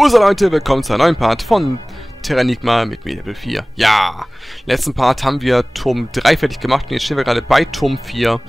Hose Leute, willkommen zu einem neuen Part von Terranigma mit mir Level 4. Ja, letzten Part haben wir Turm 3 fertig gemacht und jetzt stehen wir gerade bei Turm 4.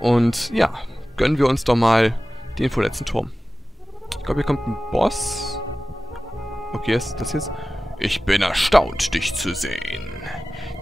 Und ja, gönnen wir uns doch mal den vorletzten Turm. Ich glaube, hier kommt ein Boss. Okay, ist das jetzt? Ich bin erstaunt, dich zu sehen.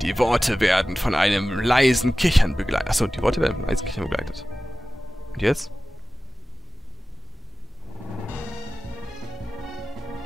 Die Worte werden von einem leisen Kichern begleitet. Achso, die Worte werden von einem leisen Kichern begleitet. Und jetzt?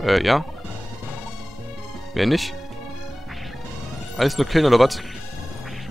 Äh, ja. Wer nicht? Alles nur killen oder was?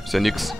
Ist ja nix.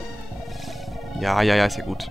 Ja, ja, ja, ist ja gut.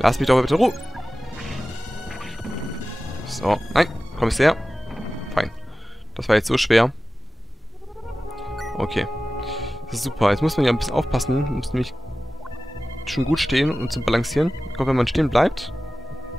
Lass mich doch bitte Ruhe. So, nein, komm ich her. Fein. Das war jetzt so schwer. Okay. Das ist super. Jetzt muss man ja ein bisschen aufpassen. Man muss nämlich schon gut stehen und zum Balancieren. Ich glaube, wenn man stehen bleibt,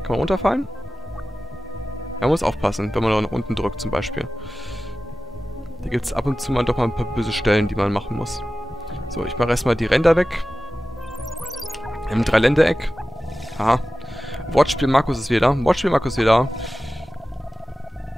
kann man runterfallen. Man muss aufpassen, wenn man nach unten drückt zum Beispiel. Da gibt es ab und zu mal doch mal ein paar böse Stellen, die man machen muss. So, ich mache erstmal die Ränder weg. Im Dreiländereck. Aha. Wortspiel Markus ist wieder. Wortspiel Markus ist wieder.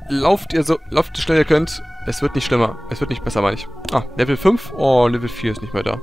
Lauft ihr so, lauft so schnell ihr könnt. Es wird nicht schlimmer. Es wird nicht besser, meine ich. Ah, Level 5. Oh, Level 4 ist nicht mehr da.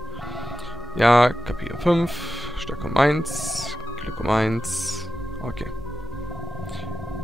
Ja, Kapitel 5. Stärke um 1. Glück um 1. Okay.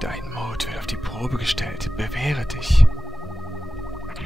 Dein Mut wird auf die Probe gestellt. Bewähre dich.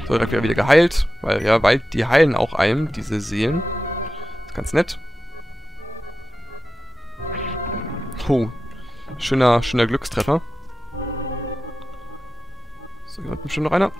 So, dann wird wieder geheilt. Weil, ja, weil die heilen auch einem, diese Seelen. ist ganz nett. Oh. Schöner, schöner Glückstreffer. So, hier unten schon noch einer.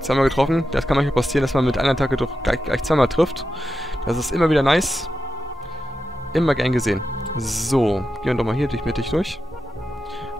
Zweimal getroffen. Das kann manchmal passieren, dass man mit einer Attacke doch gleich, gleich zweimal trifft. Das ist immer wieder nice. Immer gern gesehen. So, gehen wir doch mal hier durch mittig durch.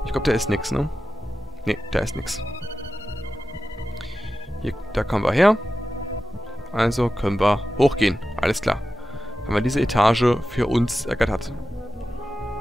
Ich glaube, da ist nix, ne? Ne, da ist. Hier, da kommen wir her. Also können wir hochgehen. Alles klar. Haben wir diese Etage für uns ergattert.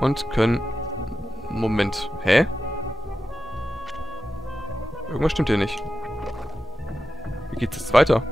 Und können... Moment. Hä? Irgendwas stimmt hier nicht. Wie geht's jetzt weiter?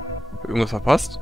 Irgendwas verpasst?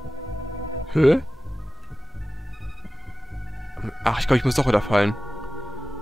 Hä? Ach, ich glaube, ich muss doch runterfallen.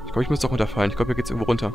Ich glaube, ich muss doch runterfallen. Ich glaube, hier geht's irgendwo runter.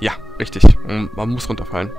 Ja, richtig. Man muss runterfallen.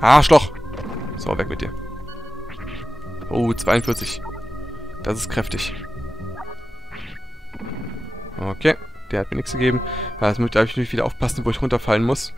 Arschloch! So, weg mit dir. Oh, 42. Das ist kräftig. Okay, der hat mir nichts gegeben. Jetzt muss ich natürlich wieder aufpassen, wo ich runterfallen muss.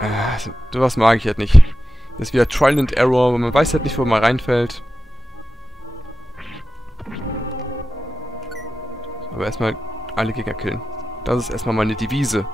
Äh, sowas mag ich halt nicht. Das ist wieder Trial and Error, man weiß halt nicht, wo man reinfällt. Aber erstmal alle Gegner killen. Das ist erstmal meine Devise.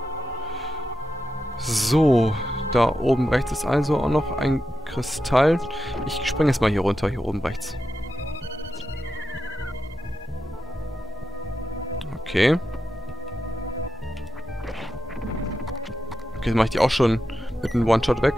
So, da oben rechts ist also auch noch ein Kristall. Ich springe jetzt mal hier runter, hier oben rechts. Okay. Okay, dann mache ich die auch schon mit einem One-Shot weg.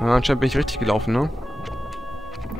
Ah, anscheinend bin ich richtig gelaufen, ne?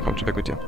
Kommt schon weg mit dir.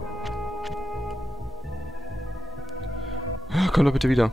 Komm doch bitte wieder.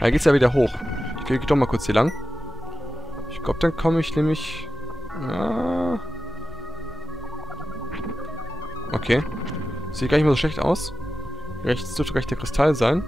Da geht's ja wieder hoch. Ich gehe doch mal kurz hier lang. Ich glaube, dann komme ich nämlich... Ja. Okay. Sieht gar nicht mal so schlecht aus. Rechts dürfte gleich der Kristall sein.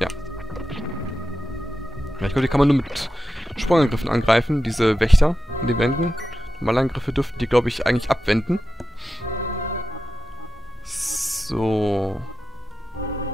Ja. Ja, ich glaube, die kann man nur mit Sprungangriffen angreifen, diese Wächter in den Wänden. Normale Angriffe dürften die, glaube ich, eigentlich abwenden. So.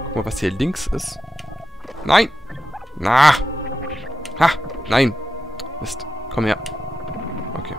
Guck mal, was hier links ist. Nein! Na! Ha! Nein! Mist. Komm her. Okay.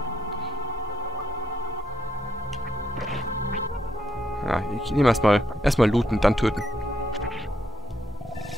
Ja, ich nehme erstmal erstmal looten, dann töten.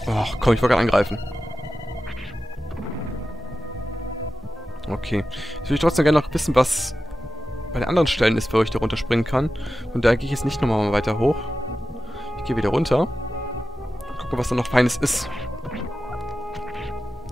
Ach, komm, ich wollte gerade angreifen. Okay. Jetzt würde ich trotzdem gerne noch wissen, was bei den anderen Stellen ist, wo ich da runterspringen kann. Und da gehe ich jetzt nicht nochmal weiter hoch. Ich gehe wieder runter. Gucke, was da noch Feines ist.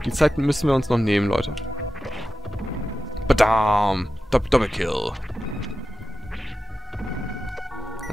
Die Zeit müssen wir uns noch nehmen, Leute. Badam! Double Kill.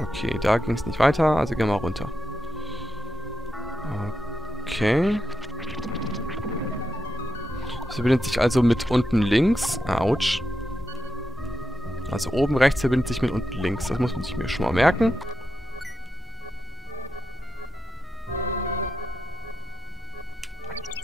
Okay, da ging es nicht weiter, also gehen wir runter. Okay. Das verbindet sich also mit unten links. Autsch. Also oben rechts verbindet sich mit unten links. Das muss man sich mir schon mal merken.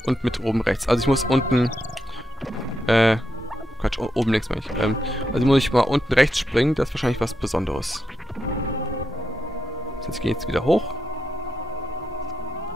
Und mit oben rechts. Also ich muss unten... Äh... Quatsch, oben links meine ich. Ähm, also muss ich mal unten rechts springen. Das ist wahrscheinlich was Besonderes. Jetzt gehe ich jetzt wieder hoch.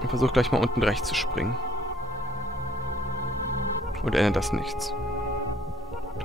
Und versuche gleich mal unten rechts zu springen. Und ändert das nichts.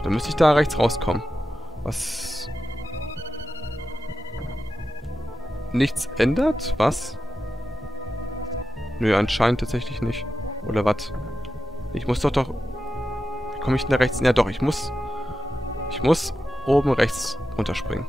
Dann müsste ich da rechts rauskommen. Was... Nichts ändert? Was? Nö, anscheinend tatsächlich nicht. Oder was? Ich muss doch doch... Wie komme ich denn da rechts? Ja doch, ich muss... Ich muss oben rechts runterspringen.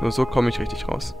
Nur so komme ich richtig raus.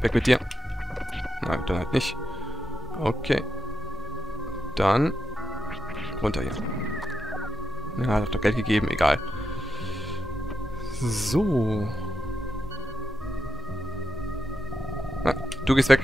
Weg mit dir. Nein, dann halt nicht. Okay. Dann runter hier. Ja, hat doch Geld gegeben, egal. So. Du gehst weg.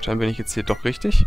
Scheinbar bin ich jetzt hier doch richtig.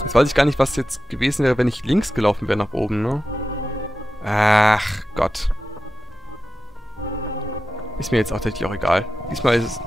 Jetzt weiß ich gar nicht, was jetzt gewesen wäre, wenn ich links gelaufen wäre nach oben, ne? Ach Gott. Ist mir jetzt auch tatsächlich auch egal. Diesmal ist es...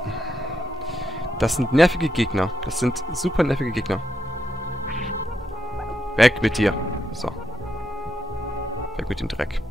Das sind nervige Gegner. Das sind super nervige Gegner. Weg mit dir. So. Weg mit dem Dreck.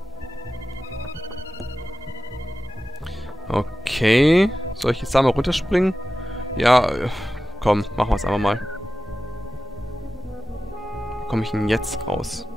Okay. Soll ich jetzt da mal runterspringen? Ja, äh, komm, machen wir es einfach mal. Komme ich denn jetzt raus?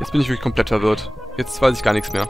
Jetzt bin ich wirklich komplett verwirrt. Jetzt weiß ich gar nichts mehr.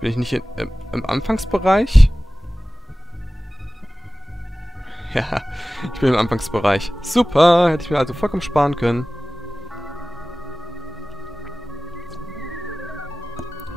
Bin ich nicht in, äh, im Anfangsbereich? Ja, ich bin im Anfangsbereich. Super, hätte ich mir also vollkommen sparen können.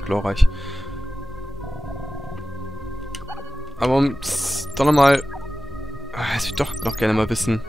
Glorreich. Aber um doch nochmal... Ah, das ich doch noch gerne mal wissen.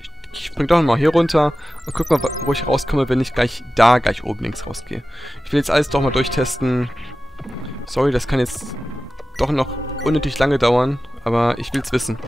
Ich, ich spring doch nochmal hier runter und guck mal, wo ich rauskomme, wenn ich gleich da, gleich oben links rausgehe. Ich will jetzt alles doch mal durchtesten. Sorry, das kann jetzt doch noch unnötig lange dauern, aber ich will's wissen.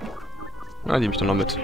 Na, nehme ich doch noch mit.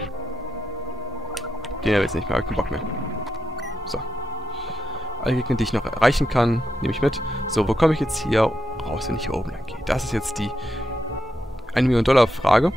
Den habe ich jetzt nicht mehr, hab keinen Bock mehr. Alle Gegner, die ich noch erreichen kann, nehme ich mit. So, wo komme ich jetzt hier raus, wenn ich hier oben lang gehe? Das ist jetzt die 1 Million Dollar Frage.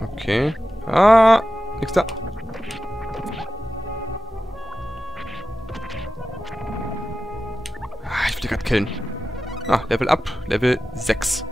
Okay. Ah, nix da. Ah, ich will die gerade killen. Ah, Level up, Level 6.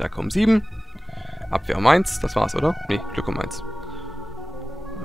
Stärke um 7. Abwehr um 1, das war's, oder? Nee, Glück um 1.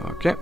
Okay.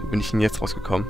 Wie bin ich denn jetzt rausgekommen?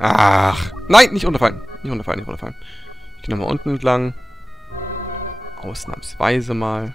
Ach, nein, nicht runterfallen. Nicht runterfallen, nicht runterfallen. Ich gehe nochmal unten entlang. Ausnahmsweise mal.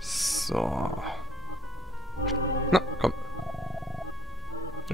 So.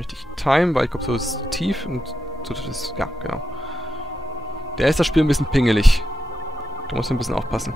Richtig Time, weil ich glaube, so ist tief und so ist, ja, genau. Der ist das Spiel ein bisschen pingelig. Da muss man ein bisschen aufpassen.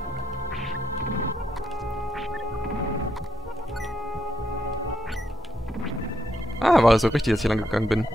Ah, war das so richtig, dass ich hier lang gegangen bin.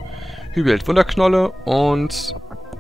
Hübielt Wunderknolle und...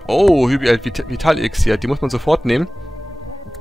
Oh, Hübielt Vit Vital Elixir. Die muss man sofort nehmen.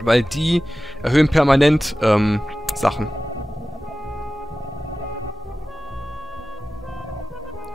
Weil die erhöhen permanent ähm, Sachen.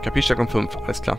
Kapierstärke um 5, alles klar.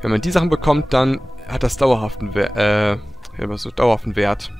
Wenn man die Sachen bekommt, dann hat das dauerhaften, Wert, äh, so dauerhaften Wert.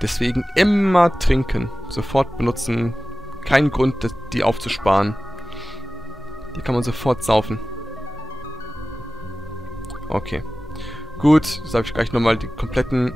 Deswegen immer trinken. Sofort benutzen. Kein Grund, die aufzusparen. Die kann man sofort saufen. Okay. Gut, jetzt darf ich gleich nochmal die kompletten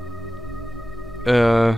äh,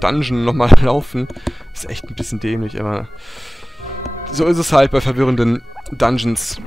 Dungeon nochmal laufen. Ist echt ein bisschen dämlich, aber so ist es halt bei verwirrenden Dungeons.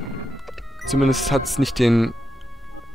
Zumindest hat es nicht den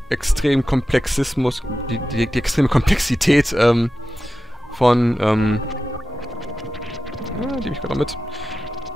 extremen Komplexismus, die, die, die extreme Komplexität ähm, von, ähm, ja, nehme ich gerade mit,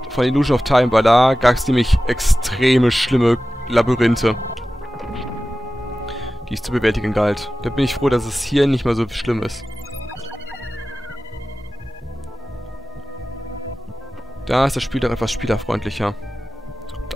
von Illusion of Time, weil da gab es nämlich extreme, schlimme Labyrinthe, die es zu bewältigen galt. Da bin ich froh, dass es hier nicht mehr so schlimm ist. Da ist das Spiel doch etwas spielerfreundlicher.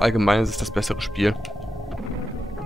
Allgemein ist es das bessere Spiel.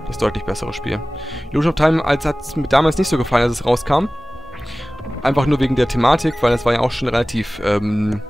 Das deutlich bessere Spiel. Illusion of Time als hat es mir damals nicht so gefallen, als es rauskam. Einfach nur wegen der Thematik, weil das war ja auch schon relativ, ähm,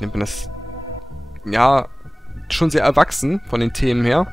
nennt man das, ja, schon sehr erwachsen von den Themen her.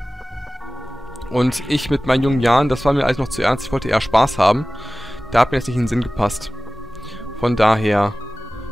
Und ich mit meinen jungen Jahren, das war mir alles noch zu ernst, ich wollte eher Spaß haben. Da hat mir jetzt nicht in den Sinn gepasst. Von daher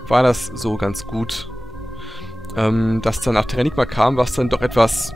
war das so ganz gut. Ähm, dass dann nach Terranigma kam, was dann doch etwas,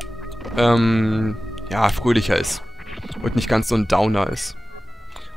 ähm, ja, fröhlicher ist. Und nicht ganz so ein Downer ist.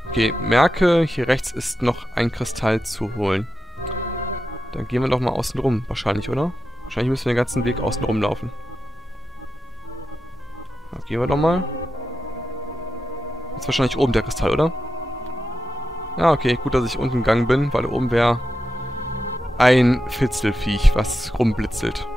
Okay, merke, hier rechts ist noch ein Kristall zu holen. Dann gehen wir doch mal außen rum, wahrscheinlich, oder? Wahrscheinlich müssen wir den ganzen Weg außen rumlaufen. Da gehen wir doch mal. Ist wahrscheinlich oben der Kristall, oder? Ja, okay, gut, dass ich unten gegangen bin, weil oben wäre ein Fitzelfiech, was rumblitzelt.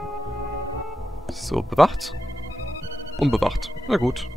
So, bewacht. Unbewacht. Na gut.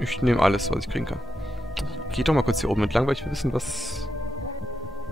Ich nehme alles, was ich kriegen kann. Geh doch mal kurz hier oben entlang, weil ich will wissen, was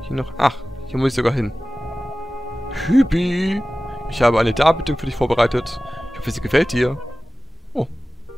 hier noch... Ach, hier muss ich sogar hin. Hübi! Ich habe eine Darbietung für dich vorbereitet. Ich hoffe, sie gefällt dir. Oh,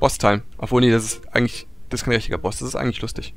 Boss-Time. Obwohl, nee, das ist eigentlich... Das ist kein richtiger Boss. Das ist eigentlich lustig.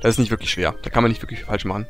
Das ist nicht wirklich schwer. Da kann man nicht wirklich falsch machen.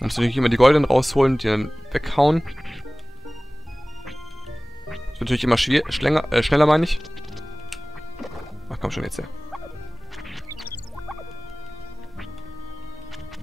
Man muss natürlich immer die Goldenen rausholen, die dann weghauen. Das wird natürlich immer schneller, äh, schneller meine ich. Ach komm schon jetzt her.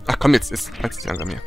Ach komm, jetzt ist jetzt langsam hier.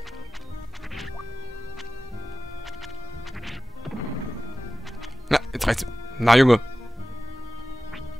Na, jetzt reicht's. Na, Junge.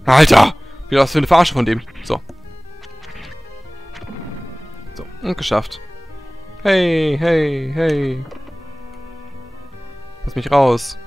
Alter! Wie was für eine Verarsche von dem. So. So, und geschafft. Hey, hey, hey. Lass mich raus.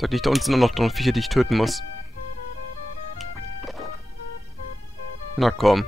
Sag nicht, da unten sind noch, noch Viecher, die ich töten muss. Na komm.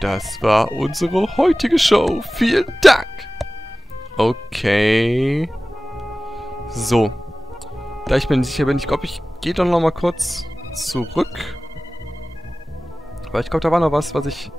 Das war unsere heutige Show. Vielen Dank. Okay. So. Da ich mir nicht sicher bin, ich glaube, ich gehe doch noch mal kurz zurück. Weil ich glaube, da war noch was, was ich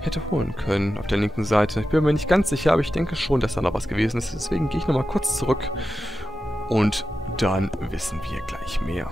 hätte holen können auf der linken Seite. Ich bin mir nicht ganz sicher, aber ich denke schon, dass da noch was gewesen ist. Deswegen gehe ich noch mal kurz zurück und dann wissen wir gleich mehr.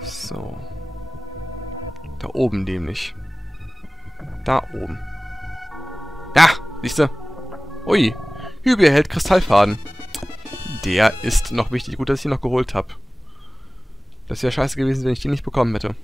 So. Da oben nämlich. Da oben. Ja, siehst du? Ui, Hübi erhält Kristallfaden. Der ist noch wichtig. Gut, dass ich ihn noch geholt habe. Das wäre scheiße gewesen, wenn ich den nicht bekommen hätte.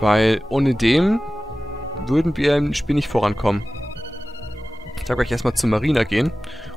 Weil ohne dem würden wir im Spiel nicht vorankommen. Ich sag gleich erstmal zu Marina gehen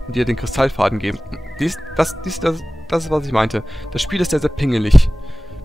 und dir den Kristallfaden geben. Dies, das, dies, das, das ist, was ich meinte. Das Spiel ist sehr, sehr pingelig.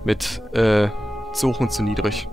Mit, äh, und zu niedrig.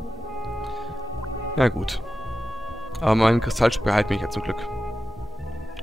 Ja, gut. Aber mein Kristallspeer hält mich ja zum Glück.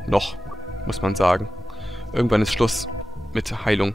Noch, muss man sagen. Irgendwann ist Schluss mit Heilung.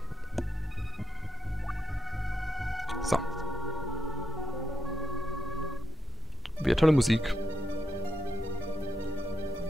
So. Wieder tolle Musik.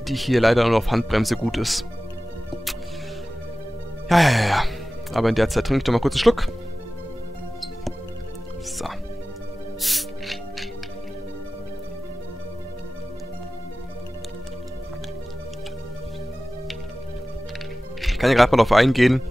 Die hier leider nur auf Handbremse gut ist. Ja, ja, ja. Aber in der Zeit trinke ich doch mal kurz einen Schluck. So. Ich kann ja gerade mal darauf eingehen,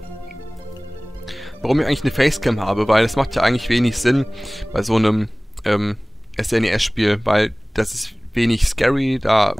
warum ich eigentlich eine Facecam habe, weil es macht ja eigentlich wenig Sinn bei so einem ähm, SNES-Spiel, weil das ist wenig scary, da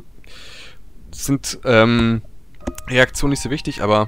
sind ähm, Reaktionen nicht so wichtig, aber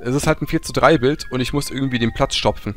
es ist halt ein 4 zu 3 Bild und ich muss irgendwie den Platz stopfen.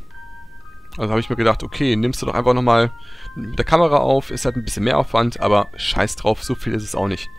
Also habe ich mir gedacht, okay, nimmst du doch einfach nochmal mit der Kamera auf, ist halt ein bisschen mehr Aufwand, aber scheiß drauf, so viel ist es auch nicht.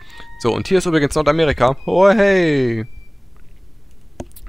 So, und hier ist übrigens Nordamerika. Oh, hey!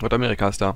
Nordamerika ist da.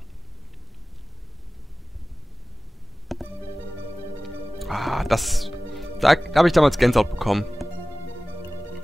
Ah, das... Da, da habe ich damals Gänsehaut bekommen.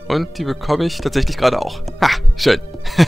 Und die bekomme ich tatsächlich gerade auch. Ha, schön.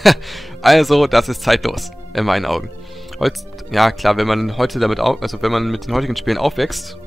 also, das ist zeitlos, in meinen Augen. Heutz, ja, klar, wenn man heute damit auf, also wenn man mit den heutigen Spielen aufwächst,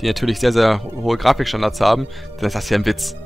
die natürlich sehr, sehr hohe Grafikstandards haben, dann ist das ja ein Witz.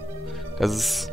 Das ist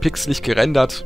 pixelig gerendert.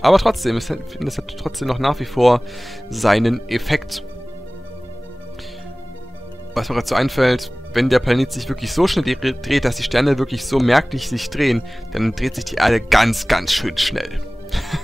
Aber trotzdem, es, es hat trotzdem noch nach wie vor seinen Effekt. Was mir so einfällt, wenn der Planet sich wirklich so schnell dreht, dass die Sterne wirklich so merklich sich drehen, dann dreht sich die Erde ganz, ganz schön schnell.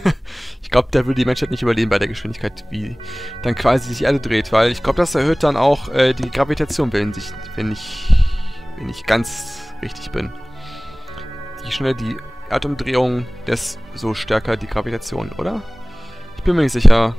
ich glaube, da würde die Menschheit nicht überleben bei der Geschwindigkeit, wie dann quasi sich die Erde dreht, weil ich glaube, das erhöht dann auch äh, die Gravitation, wenn, sich, wenn, ich, wenn ich ganz richtig bin. Je schneller die Erdumdrehung, desto stärker die Gravitation, oder? Ich bin mir nicht sicher,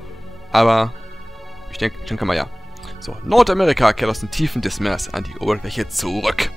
aber ich denke, ich denke mal ja. So, Nordamerika kehrt aus den Tiefen des Meeres an die Oberfläche zurück.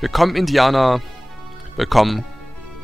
Willkommen, Indianer. Willkommen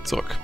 zurück.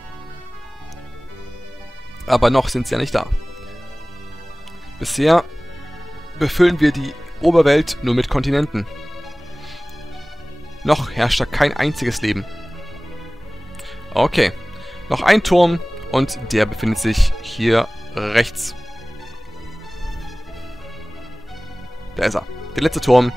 Aber noch sind sie ja nicht da. Bisher befüllen wir die Oberwelt nur mit Kontinenten. Noch herrscht da kein einziges Leben. Okay. Noch ein Turm und der befindet sich hier rechts. Da ist er. Der letzte Turm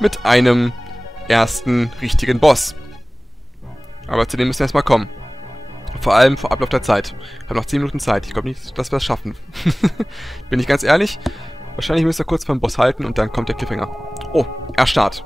mit einem ersten richtigen Boss. Aber zu dem müssen wir erstmal kommen. Vor allem vor Ablauf der Zeit. Ich habe noch 10 Minuten Zeit. Ich glaube nicht, dass wir es schaffen. Bin ich ganz ehrlich. Wahrscheinlich müssen wir kurz beim Boss halten und dann kommt der Cliffhanger. Oh, Erstart.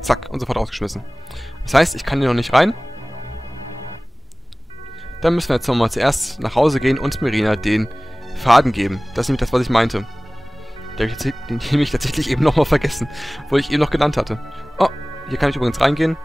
Zack, und sofort rausgeschmissen. Das heißt, ich kann hier noch nicht rein. Dann müssen wir jetzt nochmal zuerst nach Hause gehen und Merina den Faden geben. Das ist nämlich das, was ich meinte. Den habe ich tatsächlich eben nochmal vergessen, wo ich eben noch genannt hatte. Oh, hier kann ich übrigens reingehen.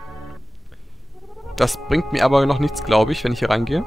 Das bringt mir aber noch nichts, glaube ich, wenn ich hier reingehe.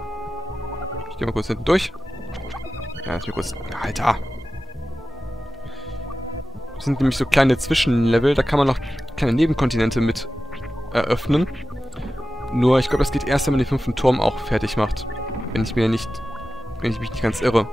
Ich gehe mal kurz hinten durch. Ja, lass mich kurz... Alter! Das sind nämlich so kleine Zwischenlevel, da kann man noch kleine Nebenkontinente mit eröffnen. Nur, ich glaube, das geht erst, wenn man den fünften Turm auch fertig macht. Wenn ich mir nicht... Wenn ich mich nicht ganz irre.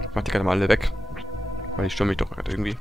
Ich mach die gerade mal alle weg. Weil die stören mich doch gerade irgendwie.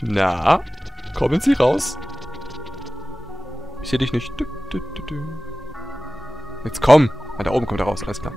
Na? Kommen Sie raus? Ich sehe dich nicht. Jetzt komm! Ah, da oben kommt er raus, alles klar.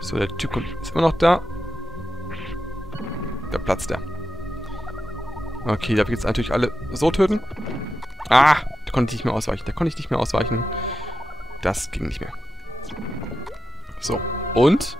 So, der Typ kommt, ist immer noch da. Da platzt er. Okay, ich jetzt natürlich alle so töten? Ah, da konnte ich nicht mehr ausweichen. Da konnte ich nicht mehr ausweichen. Das ging nicht mehr. So, und?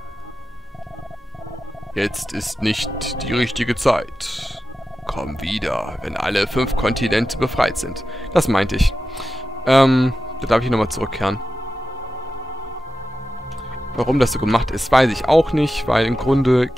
Jetzt ist nicht die richtige Zeit. Komm wieder, wenn alle fünf Kontinente befreit sind. Das meinte ich. Ähm, da darf ich nochmal zurückkehren. Warum das so gemacht ist, weiß ich auch nicht, weil im Grunde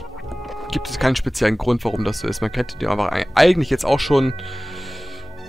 gibt es keinen speziellen Grund, warum das so ist. Man könnte die aber eigentlich jetzt auch schon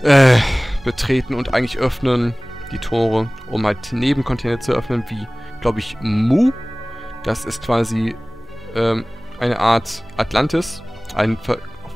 äh, betreten und eigentlich öffnen, die Tore, um halt Nebencontainer zu öffnen, wie, glaube ich, Mu. Das ist quasi ähm, eine Art Atlantis, ein,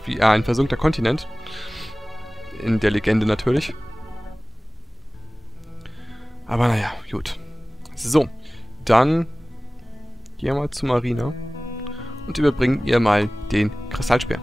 wie, äh, ein versunkter Kontinent. In der Legende natürlich. Aber naja, gut. So, dann gehen wir mal zu Marina und überbringen ihr mal den Kristallspeer.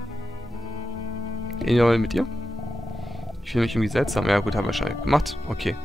Gehen wir mal mit ihr? Ich fühle mich irgendwie seltsam. Ja gut, haben wir schon gemacht. Okay.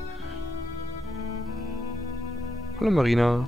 Hallo Marina.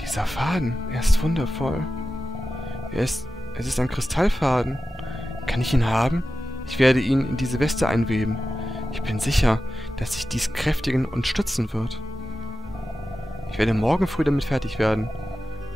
Dieser Faden, er ist wundervoll. Er ist, es ist ein Kristallfaden. Kann ich ihn haben? Ich werde ihn in diese Weste einweben. Ich bin sicher, dass sich dies kräftigen und stützen wird. Ich werde morgen früh damit fertig werden.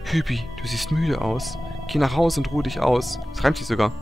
Hübi, du siehst müde aus. Geh nach Hause und ruh dich aus. Das reimt sich sogar.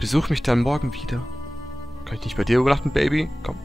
Besuch mich dann morgen wieder. Kann ich nicht bei dir übernachten, Baby? Komm.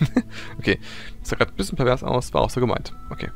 okay. Das sah gerade ein bisschen pervers aus, war auch so gemeint. Okay.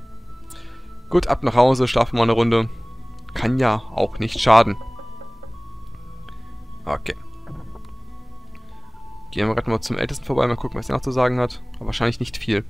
Gut, ab nach Hause, schlafen wir eine Runde. Kann ja auch nicht schaden. Okay. Gehen wir gerade mal zum Ältesten vorbei, mal gucken, was er noch zu sagen hat. Aber wahrscheinlich nicht viel.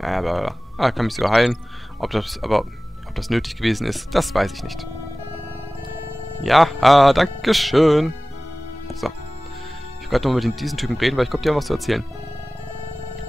Ja, aber ah, kann mich sogar heilen. Ob das, aber ob das nötig gewesen ist, das weiß ich nicht. Ja, danke schön. So. Ich will gerade noch mit diesen Typen reden, weil ich glaube, die haben was zu erzählen.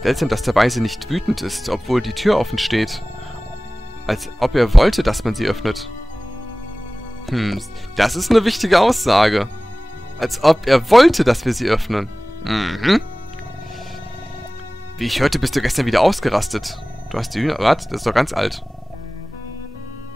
Seltsam, dass der Weise nicht wütend ist, obwohl die Tür offen steht. Als ob er wollte, dass man sie öffnet. Hm, das ist eine wichtige Aussage. Als ob er wollte, dass wir sie öffnen. Mhm. Wie ich hörte, bist du gestern wieder ausgerastet. Du hast die Hühner... Was? Das ist doch ganz alt.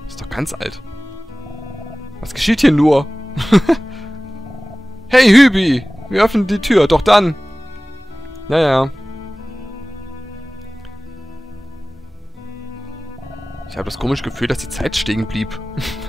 Das ist doch ganz alt. Was geschieht hier nur? hey, Hübi! Wir öffnen die Tür, doch dann! Ja, ja. Ich habe das komische Gefühl, dass die Zeit stehen blieb.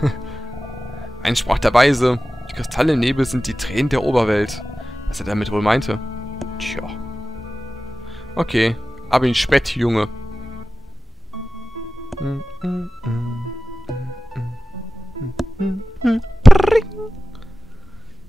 Eins sprach der Weise. Die Kristalle im Nebel sind die Tränen der Oberwelt. Was er damit wohl meinte. Tja. Okay. Aber in Spett, Junge.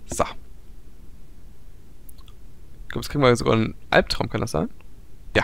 So. Ich glaube, jetzt kriegen wir sogar einen Albtraum, kann das sein? Ja.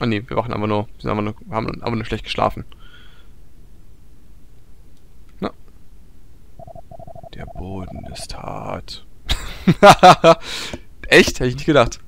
Oh ne, wir wachen einfach nur, wir einfach nur, haben einfach nur schlecht geschlafen. Na. Der Boden ist hart. Echt? Hätte ich nicht gedacht.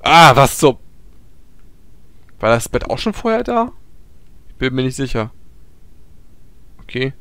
Ah, was so. War das Bett auch schon vorher da? Ich bin mir nicht sicher. Okay.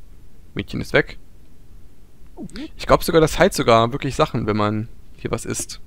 Mädchen ist weg. Ich glaube sogar, das heilt sogar wirklich Sachen, wenn man hier was isst.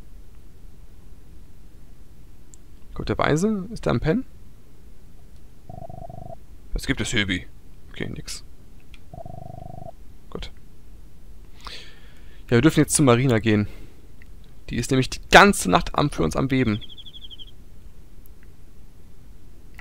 Der Weise? Ist da ein Pen? Was gibt es, Hübi? Okay, nix. Gut. Ja, wir dürfen jetzt zu Marina gehen. Die ist nämlich die ganze Nacht am, für uns am Beben.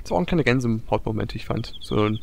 Das waren keine Gänsehautmomente, ich fand. So in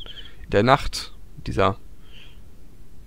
der Nacht, dieser,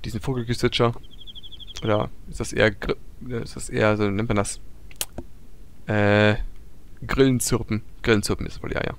diesen Vogelgeswitcher. Oder ist das eher, ist das eher, so nennt man das? Äh, Grillenzirpen. Grillenzirpen ist wohl, ja, ja.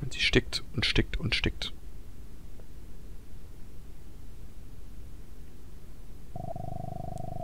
Und sie stickt und stickt und stickt.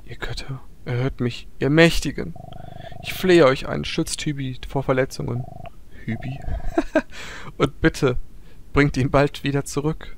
Ihr Götter, erhört mich, ihr Mächtigen. Ich flehe euch ein, schützt Hübi vor Verletzungen. Hübi? und bitte, bringt ihn bald wieder zurück.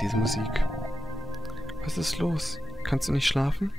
diese Musik. Was ist los? Kannst du nicht schlafen?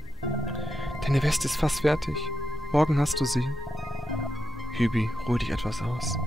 Deine Weste ist fast fertig. Morgen hast du sie. Hübi, ruh dich etwas aus.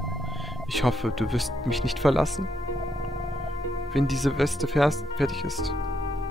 Ich hoffe, du wirst mich nicht verlassen. Wenn diese Weste fertig ist.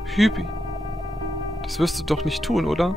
Hübi, das wirst du doch nicht tun, oder?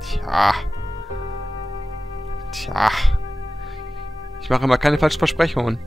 Tja. Tja. Ich mache immer keine falschen Versprechungen.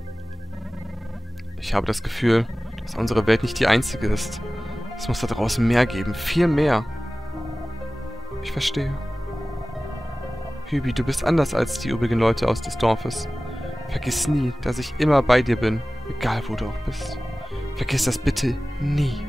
Ich habe das Gefühl, dass unsere Welt nicht die einzige ist. Es muss da draußen mehr geben. Viel mehr. Ich verstehe. Hübi, du bist anders als die übrigen Leute aus des Dorfes. Vergiss nie, dass ich immer bei dir bin, egal wo du auch bist. Vergiss das bitte nie.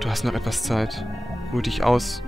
Du hast noch etwas Zeit. Ruhe dich aus,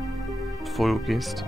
bevor du gehst.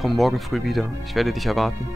Komm morgen früh wieder. Ich werde dich erwarten.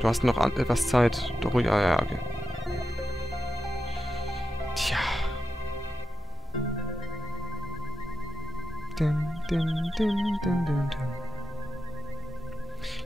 Du hast noch etwas Zeit. Doch ruhig.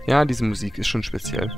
Ja, diese Musik ist schon speziell.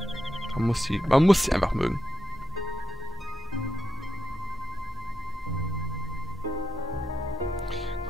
Man muss sie, man muss sie einfach mögen.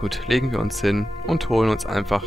Gut, legen wir uns hin und holen uns einfach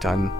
dann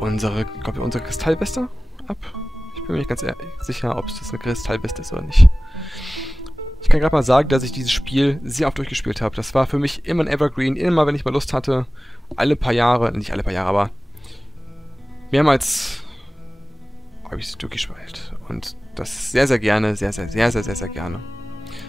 unsere, glaube ich, unsere Kristallweste ab. Ich bin mir nicht ganz sicher, ob es das eine Kristallweste ist oder nicht. Ich kann gerade mal sagen, dass ich dieses Spiel sehr oft durchgespielt habe. Das war für mich immer ein Evergreen. Immer, wenn ich mal Lust hatte, alle paar Jahre, nicht alle paar Jahre, aber mehrmals habe ich es durchgespielt. Und das sehr, sehr gerne, sehr, sehr, sehr, sehr, sehr, sehr gerne.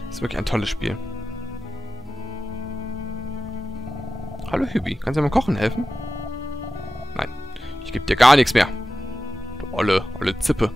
Das ist wirklich ein tolles Spiel. Hallo Hübi, kannst du mir mal kochen helfen? Nein, ich gebe dir gar nichts mehr. Olle, olle Zippe.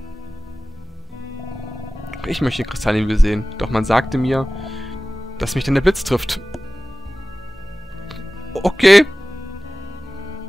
Ich möchte den Kristallnebel sehen, doch man sagte mir, dass mich dann der Blitz trifft. Okay.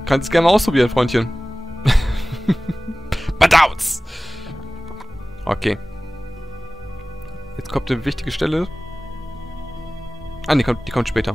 Kannst es gerne mal ausprobieren, Freundchen. Badauts! Okay. Jetzt kommt eine wichtige Stelle. Ah, die kommt, die kommt später.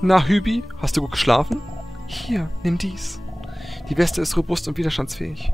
Na, Hübi, hast du gut geschlafen? Hier, nimm dies. Die Weste ist robust und widerstandsfähig.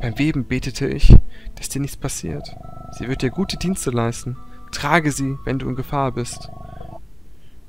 Beim Weben betete ich, dass dir nichts passiert. Sie wird dir gute Dienste leisten. Trage sie, wenn du in Gefahr bist.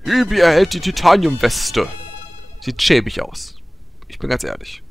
Hübi erhält die Titaniumweste. Sieht schäbig aus. Ich bin ganz ehrlich.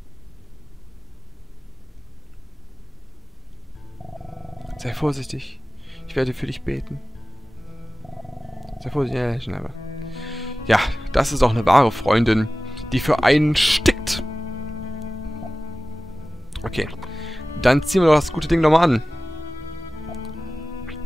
Sei vorsichtig. Ich werde für dich beten. Sei vorsichtig. Ja, schneller. Ja, das ist auch eine wahre Freundin, die für einen stickt. Okay. Dann ziehen wir doch das gute Ding nochmal an.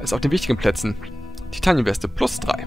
Ist auf den wichtigen Plätzen. Titaniumweste plus 3.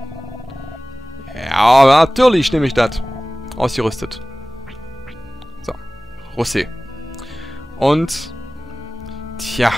Ja, natürlich nehme ich das. Ausgerüstet. So. Rosé. Und... Tja.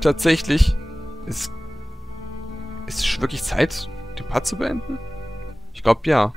Tatsächlich ist... Ist es wirklich Zeit, den Part zu beenden? Ich glaube, ja.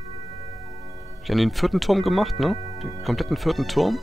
Ich habe den vierten Turm gemacht, ne? Den kompletten vierten Turm.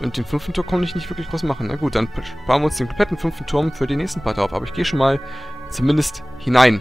Und den fünften Turm konnte ich nicht wirklich groß machen. Na gut, dann sparen wir uns den kompletten fünften Turm für den nächsten Part auf. Aber ich gehe schon mal zumindest hinein.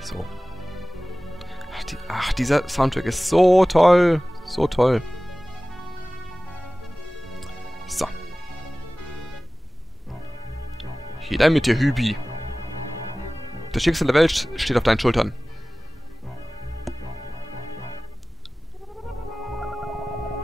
So. Ach, die, ach, dieser Soundtrack ist so toll. So toll. So. Hinein mit dir, Hübi. Das Schicksal der Welt steht auf deinen Schultern.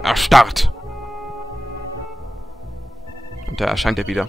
Erstarrt! Und da erscheint er wieder.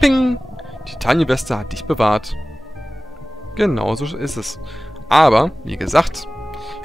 Ping! Titanienweste hat dich bewahrt. Genau so ist es. Aber, wie gesagt,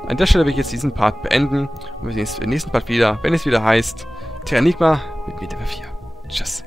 an der Stelle will ich jetzt diesen Part beenden. Und wir sehen uns im nächsten Part wieder, wenn es wieder heißt Terranigma mit Meta 4. Tschüss.